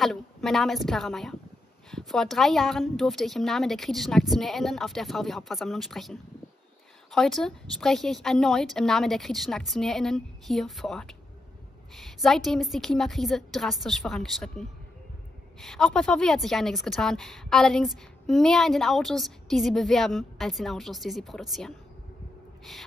Hallo, mein Name ist Clara Meyer. Vor drei Jahren durfte ich im Namen der kritischen AktionärInnen auf der VW-Hauptversammlung sprechen. Heute spreche ich erneut im Namen der kritischen AktionärInnen hier vor Ort. Seitdem ist die Klimakrise drastisch vorangeschritten. Auch bei VW hat sich einiges getan, allerdings mehr in den Autos, die sie bewerben, als in Autos, die sie produzieren.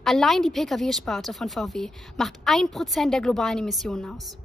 Allein die Pkw-Sparte von VW macht ein Prozent der globalen Emissionen aus.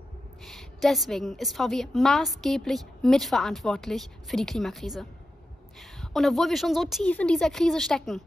Deswegen ist VW maßgeblich mitverantwortlich für die Klimakrise. Und obwohl wir schon so tief in dieser Krise stecken,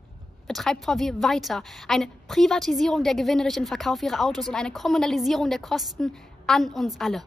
betreibt VW weiter eine Privatisierung der Gewinne durch den Verkauf ihrer Autos und eine Kommunalisierung der Kosten an uns alle.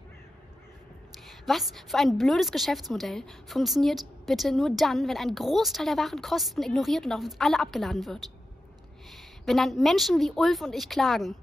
Was für ein blödes Geschäftsmodell funktioniert bitte nur dann, wenn ein Großteil der wahren Kosten ignoriert und auf uns alle abgeladen wird. Wenn dann Menschen wie Ulf und ich klagen,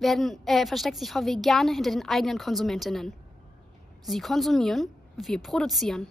werden, äh, versteckt sich VW gerne hinter den eigenen Konsumentinnen. Sie konsumieren, wir produzieren.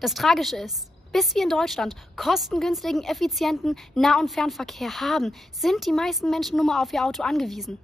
Das Tragische ist, bis wir in Deutschland kostengünstigen, effizienten Nah- und Fernverkehr haben, sind die meisten Menschen nur mal auf ihr Auto angewiesen.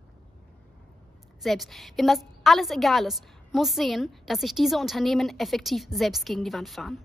Selbst wem das alles egal ist, muss sehen, dass sich diese Unternehmen effektiv selbst gegen die Wand fahren.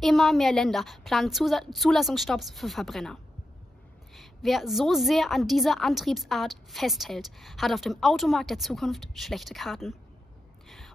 Immer mehr Länder planen Zulassungsstopps für Verbrenner. Wer so sehr an dieser Antriebsart festhält, hat auf dem Automarkt der Zukunft schlechte Karten.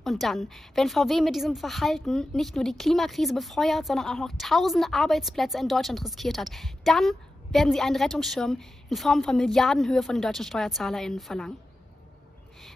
Und dann, wenn VW mit diesem Verhalten nicht nur die Klimakrise befeuert, sondern auch noch tausende Arbeitsplätze in Deutschland riskiert hat, dann werden sie einen Rettungsschirm in Form von Milliardenhöhe von den deutschen SteuerzahlerInnen verlangen.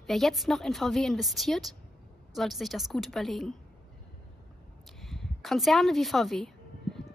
Wer jetzt noch in VW investiert, sollte sich das gut überlegen. Konzerne wie VW,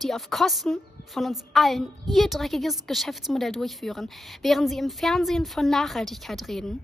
die auf Kosten von uns allen ihr dreckiges Geschäftsmodell durchführen, während sie im Fernsehen von Nachhaltigkeit reden,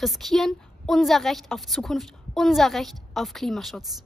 riskieren unser Recht auf Zukunft, unser Recht auf Klimaschutz.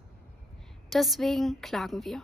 Deswegen klagen wir.